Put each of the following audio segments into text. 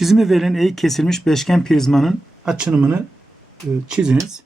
Çizimi verilen eğik kesilmiş beşgen prizmanın açınımını e, çiziniz.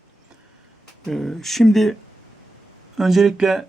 E, şimdi öncelikle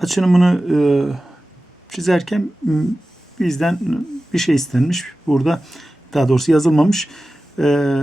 açınımını e, çizerken bizden bir şey istenmiş. Burada daha doğrusu yazılmamış.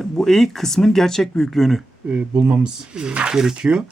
Bu eğik kısmın gerçek büyüklüğünü bulmamız gerekiyor.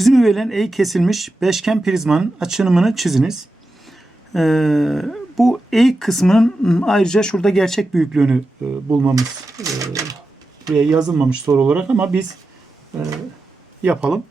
Çizimi verilen eğik kesilmiş beşgen prizmanın açınımını çiziniz. Ee, bu eğik kısmının ayrıca şurada gerçek büyüklüğünü e, bulmamız e, buraya yazılmamış soru olarak ama biz e, yapalım.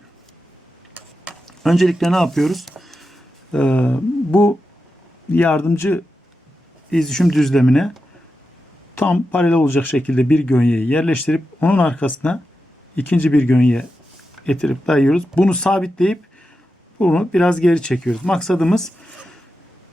Öncelikle ne yapıyoruz? Ee, bu yardımcı izdüşüm düzlemine tam paralel olacak şekilde bir gönyeyi yerleştirip onun arkasına ikinci bir gönye getirip dayıyoruz. Bunu sabitleyip bunu biraz geri çekiyoruz. Maksadımız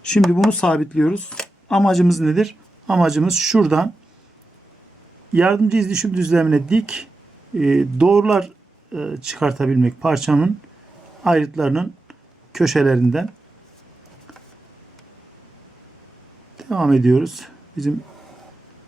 şimdi bunu sabitliyoruz. Amacımız nedir? Amacımız şuradan yardımcı izdüşüm düzlemine dik e, doğrular e, çıkartabilmek parçanın ayrıtlarının köşelerinden. Devam ediyoruz. Bizim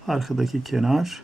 arkadaki kenar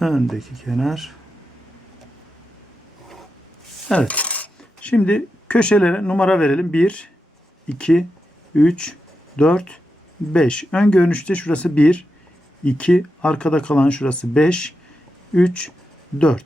öndeki kenar Evet. Şimdi köşelere numara verelim. 1, 2, 3, 4, 5. Ön görünüşte şurası 1, 2, arkada kalan şurası 5, 3, 4.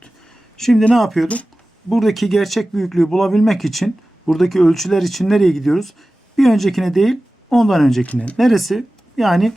Şimdi ne yapıyorduk? Buradaki gerçek büyüklüğü bulabilmek için buradaki ölçüler için nereye gidiyoruz? Bir öncekine değil, ondan öncekine. Neresi? Yani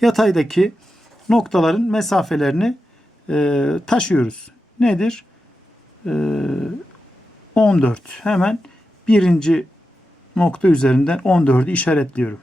yataydaki noktaların mesafelerini e, taşıyoruz. Nedir? E, 14. Hemen birinci nokta üzerinden 14'ü işaretliyorum.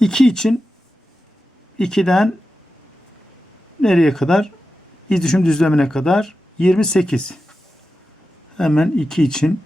2 için 2'den nereye kadar? İzdüşüm düzlemine kadar 28. Hemen 2 için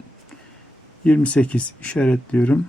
28 işaretliyorum.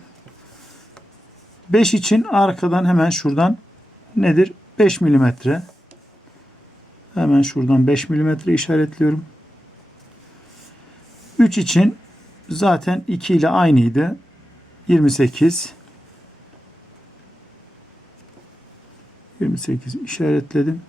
5 için arkadan hemen şuradan nedir? 5 milimetre. Hemen şuradan 5 milimetre işaretliyorum. 3 için zaten 2 ile aynıydı. 28 28 işaretledim.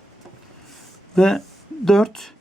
Ve 4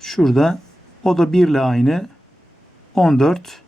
şurada o da 1 ile aynı. 14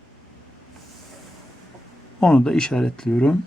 onu da işaretliyorum.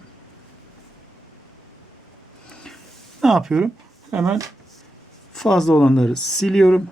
Ne yapıyorum? Hemen fazla olanları siliyorum.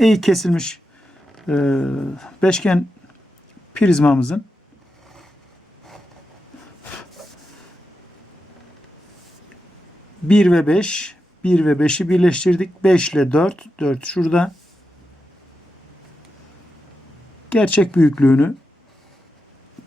Eğik kesilmiş e, beşgen prizmamızın bir ve beş bir ve beşi birleştirdik. 5 ile 4 4 şurada gerçek büyüklüğünü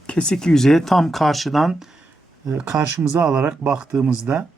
kesik yüzeye tam karşıdan e, karşımıza alarak baktığımızda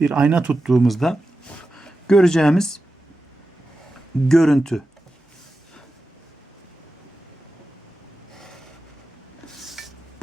bir ayna tuttuğumuzda göreceğimiz görüntü.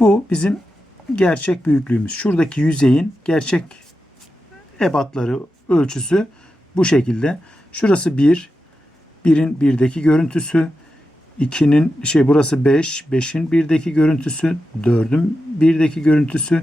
Bu bizim gerçek büyüklüğümüz. Şuradaki yüzeyin gerçek ebatları ölçüsü bu şekilde. Şurası 1, 1'in 1'deki görüntüsü, 2'nin şey burası 5, 5'in 1'deki görüntüsü, 4'ün 1'deki görüntüsü,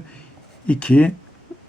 2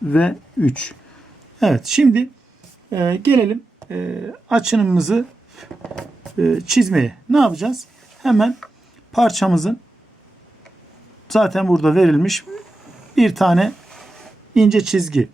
ve 3. Evet şimdi e, gelelim e, açınımımızı e, çizmeye. Ne yapacağız? Hemen parçamızın zaten burada verilmiş bir tane ince çizgi.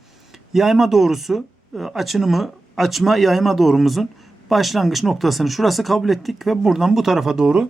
Yayma doğrusu e, açınımı açma yayma doğrumuzun başlangıç noktasını şurası kabul ettik ve buradan bu tarafa doğru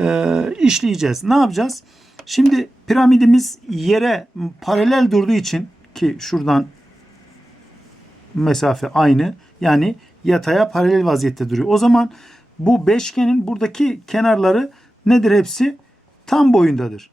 e, işleyeceğiz. Ne yapacağız? Şimdi piramidimiz yere paralel durduğu için ki şuradan mesafe aynı. Yani yataya paralel vaziyette duruyor. O zaman bu beşgenin buradaki kenarları nedir hepsi? Tam boyundadır.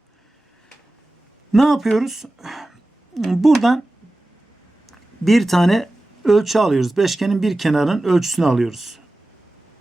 Ne yapıyoruz? Buradan bir tane ölçü alıyoruz. Beşgenin bir kenarının ölçüsünü alıyoruz.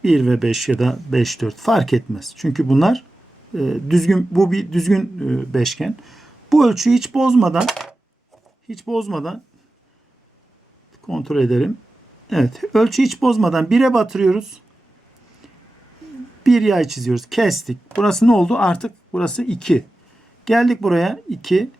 1 ve 5 ya da 5 4 fark etmez. Çünkü bunlar e, düzgün bu bir düzgün e, beşgen. Bu ölçüyü hiç bozmadan hiç bozmadan kontrol edelim. Evet. Ölçü hiç bozmadan 1'e batırıyoruz. Bir yay çiziyoruz. Kestik. Burası ne oldu? Artık burası 2. Geldik buraya 2.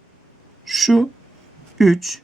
Şu 3.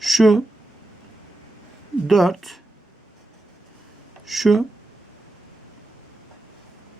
Şu 4. Şu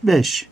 5.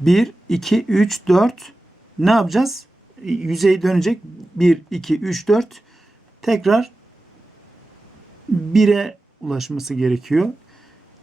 1, 2, 3, 4. Ne yapacağız? Yüzey dönecek. 1, 2, 3, 4. Tekrar 1'e ulaşması gerekiyor.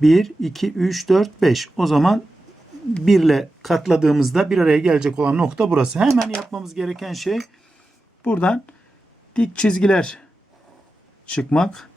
1, 2, 3, 4, 5. O zaman 1 ile katladığımızda bir araya gelecek olan nokta burası. Hemen yapmamız gereken şey buradan dik çizgiler çıkmak.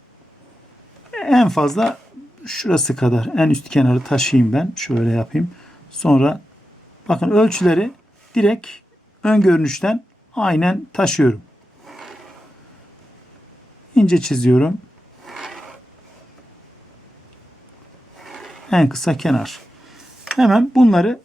En fazla şurası kadar en üst kenarı taşıyayım ben. Şöyle yapayım. Sonra bakın ölçüleri direkt ön görünüşten aynen taşıyorum. İnce çiziyorum. En kısa kenar. Hemen bunları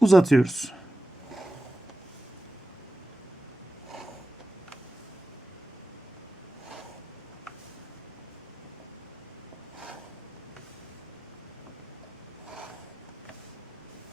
uzatıyoruz.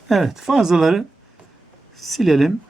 Evet fazlaları silelim.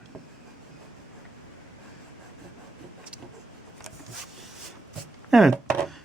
Evet.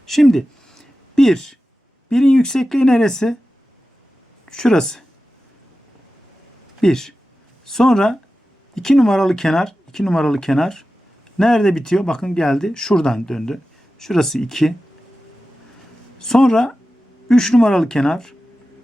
Şimdi bir. Birin yüksekliği neresi? Şurası. Bir. Sonra iki numaralı kenar. iki numaralı kenar. Nerede bitiyor? Bakın geldi. Şuradan döndü. Şurası iki. Sonra üç numaralı kenar.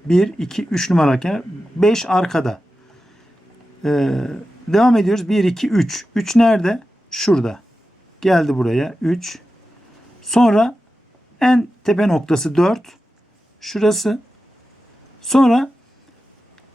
Bir, iki, üç numaralı kenar. Beş arkada. Ee, devam ediyoruz. Bir, iki, üç. Üç nerede? Şurada. Geldi buraya. Üç. Sonra en tepe noktası 4. Şurası. Sonra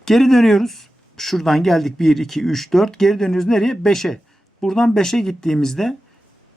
geri dönüyoruz. Şuradan geldik 1, 2, 3, 4. Geri dönüyoruz nereye? 5'e. Buradan 5'e gittiğimizde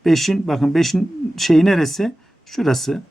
5'in bakın 5'in şeyi neresi? Şurası.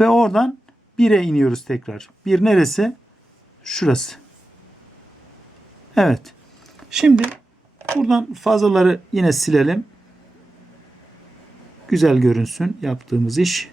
Ve oradan 1'e iniyoruz tekrar. 1 neresi? Şurası. Evet. Şimdi buradan fazlaları yine silelim güzel görünsün yaptığımız iş.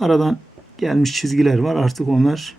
Aradan gelmiş çizgiler var. Artık onlar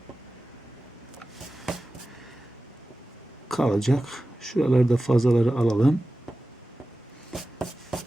kalacak. Şuralarda fazlaları alalım.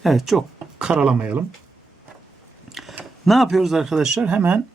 Evet çok karalamayalım. Ne yapıyoruz arkadaşlar? Hemen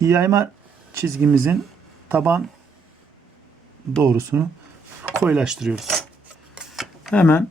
yayma çizgimizin taban doğrusunu koyulaştırıyoruz. Hemen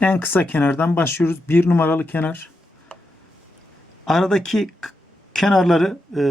en kısa kenardan başlıyoruz. Bir numaralı kenar. Aradaki kenarları e,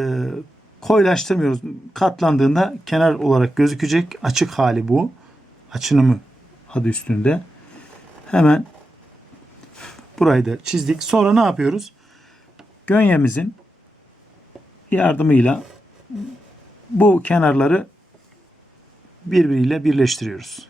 koyulaştırmıyoruz. Katlandığında kenar olarak gözükecek. Açık hali bu. Açınımı adı üstünde. Hemen burayı da çizdik. Sonra ne yapıyoruz? Gönyemizin yardımıyla bu kenarları birbiriyle birleştiriyoruz.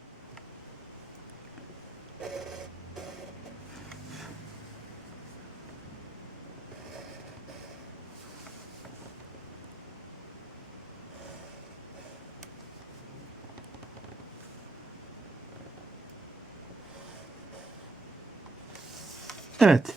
Evet.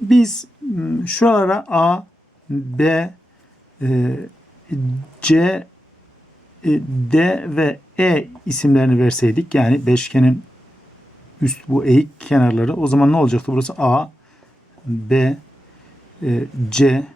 Biz m, şuralara A, B, e, C, e, D ve E isimlerini verseydik yani beşgenin üst bu eğik kenarları o zaman ne olacaktı? Burası A, B, e, C,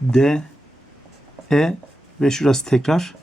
D, E ve şurası tekrar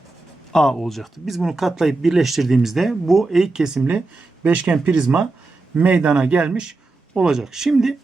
A olacaktı. Biz bunu katlayıp birleştirdiğimizde bu eğik kesimli beşgen prizma meydana gelmiş olacak. Şimdi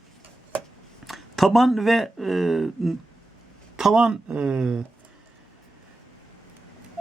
taban ve e, tavan e,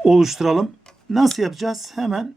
oluşturalım. Nasıl yapacağız? Hemen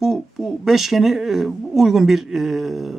bu, bu beşgeni e, uygun bir e,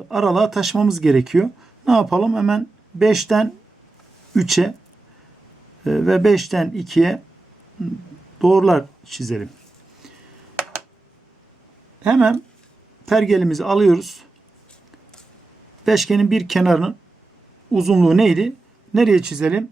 aralığa taşımamız gerekiyor. Ne yapalım? Hemen 5'ten 3'e e, ve 5'ten 2'ye doğrular çizelim. Hemen pergelimizi alıyoruz. Beşgenin bir kenarının uzunluğu neydi? Nereye çizelim?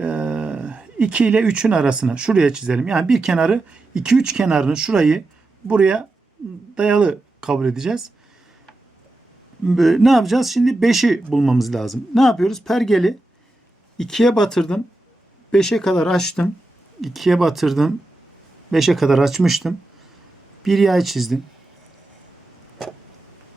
Ee, 2 ile 3'ün arasına. Şuraya çizelim. Yani bir kenarı 2-3 kenarını şurayı buraya dayalı kabul edeceğiz. Ee, Ne yapacağız? Şimdi 5'i bulmamız lazım. Ne yapıyoruz? Pergeli 2'ye batırdım. 5'e kadar açtım. 2'ye batırdım. 5'e kadar açmıştım. Bir yay çizdim.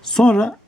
Sonra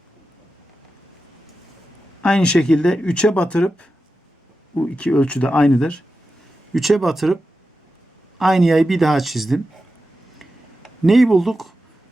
aynı şekilde 3'e batırıp bu iki ölçü de aynıdır. 3'e batırıp aynı yayı bir daha çizdim. Neyi bulduk?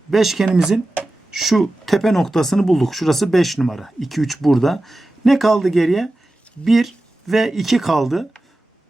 Beşgenimizin şu tepe noktasını bulduk. Şurası 5 numara. 2 3 burada. Ne kaldı geriye? 1 ve 2 kaldı.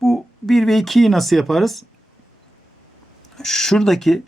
Bu 1 ve 2'yi nasıl yaparız? Şuradaki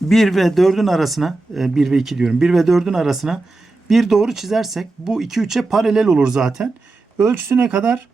1 ve 4'ün arasına 1 ve 2 diyorum. 1 ve 4'ün arasına bir doğru çizersek bu 2 3'e paralel olur zaten. Ölçüsü ne kadar?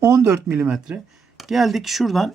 14 milimetre. Geldik şuradan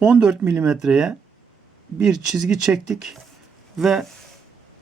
14 milimetreye bir çizgi çektik ve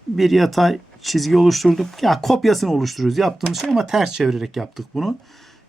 bir yatay çizgi oluşturduk. Ya kopyasını oluşturuyoruz yaptığımız şey ama ters çevirerek yaptık bunu.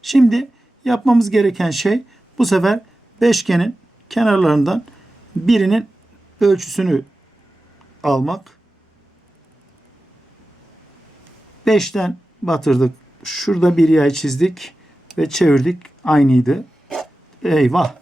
Şimdi yapmamız gereken şey bu sefer beşgenin kenarlarından birinin ölçüsünü almak. 5'ten batırdık. Şurada bir yay çizdik ve çevirdik. Aynıydı. Eyvah.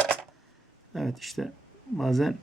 Evet işte bazen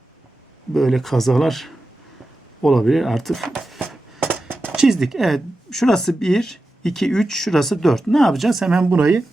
böyle kazalar olabilir artık. Çizdik. Evet. Şurası 1, 2, 3, şurası 4. Ne yapacağız? Hemen burayı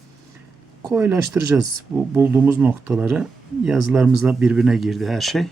koyulaştıracağız. Bu bulduğumuz noktaları yazılarımızla birbirine girdi her şey.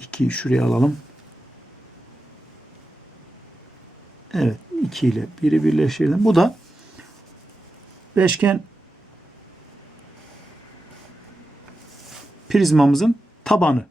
2'yi şuraya alalım. Evet. 2 ile 1'i birleştirdim. Bu da beşgen prizmamızın tabanı.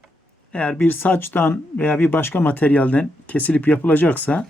Eğer bir saçtan veya bir başka materyalden kesilip yapılacaksa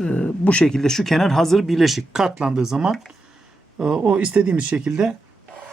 e, bu şekilde şu kenar hazır birleşik katlandığı zaman e, o istediğimiz şekilde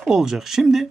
olacak. Şimdi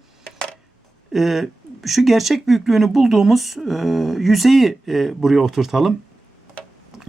e, şu gerçek büyüklüğünü bulduğumuz e, yüzeyi e, buraya oturtalım.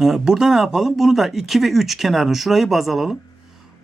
E, burada ne yapalım? Bunu da 2 ve 3 kenarını şurayı baz alalım.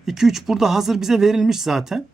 2 3 burada hazır bize verilmiş zaten.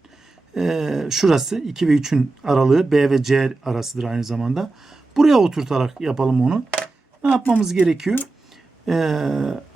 E, şurası 2 ve 3'ün aralığı B ve C arasıdır aynı zamanda. Buraya oturtarak yapalım onu. Ne yapmamız gerekiyor? Ee,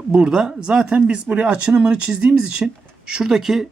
burada zaten biz buraya açınımını çizdiğimiz için şuradaki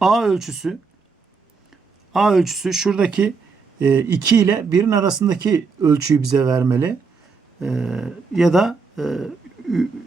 A ölçüsü A ölçüsü şuradaki 2 ile 1'in arasındaki ölçüyü bize vermeli. Ee, ya da e,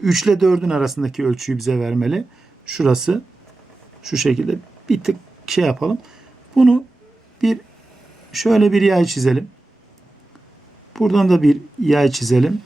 3 ile 4'ün arasındaki ölçüyü bize vermeli. Şurası şu şekilde bir tık şey yapalım. Bunu bir şöyle bir yay çizelim. Buradan da bir yay çizelim.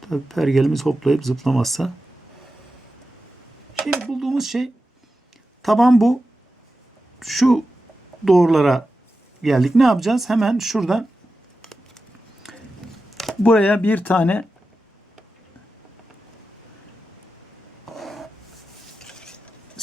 Tabi pergelimiz hoplayıp zıplamazsa. Şimdi bulduğumuz şey taban bu. Şu doğrulara geldik. Ne yapacağız? Hemen şuradan buraya bir tane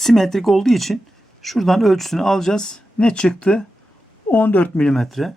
simetrik olduğu için şuradan ölçüsünü alacağız. Ne çıktı? 14 milimetre.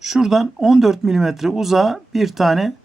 Şuradan 14 milimetre uzağa bir tane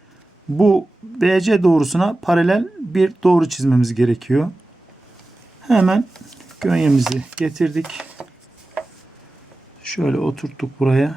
bu BC doğrusuna paralel bir doğru çizmemiz gerekiyor. Hemen gönyemizi getirdik. Şöyle oturttuk buraya.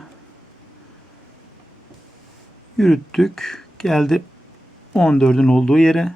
Yürüttük. Geldi 14'ün olduğu yere.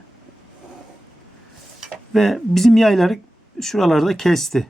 Ve bizim yayları şuralarda kesti.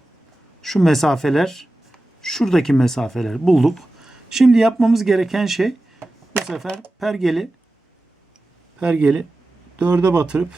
Şu mesafeler, şuradaki mesafeler bulduk. Şimdi yapmamız gereken şey bu sefer pergeli pergeli 4'e batırıp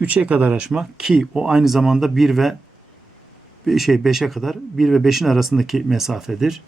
3'e kadar açmak ki o aynı zamanda 1 ve şey 5'e kadar 1 ve 5'in arasındaki mesafedir.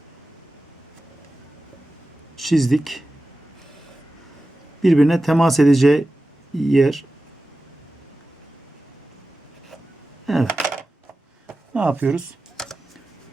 Çizdik. Birbirine temas edeceği yer. Evet. Ne yapıyoruz?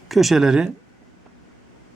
Köşeleri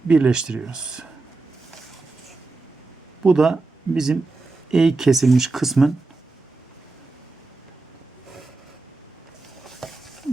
birleştiriyoruz. Bu da bizim eğik kesilmiş kısmın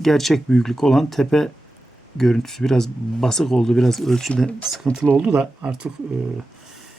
gerçek büyüklük olan tepe görüntüsü biraz basık oldu. Biraz ölçüde sıkıntılı oldu da artık e,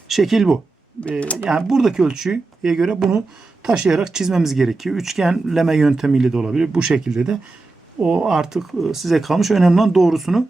şekil bu. e, yani buradaki ölçüye göre bunu taşıyarak çizmemiz gerekiyor. Üçgenleme yöntemiyle de olabilir. Bu şekilde de o artık e, size kalmış. Önemli olan doğrusunu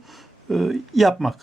e, yapmak.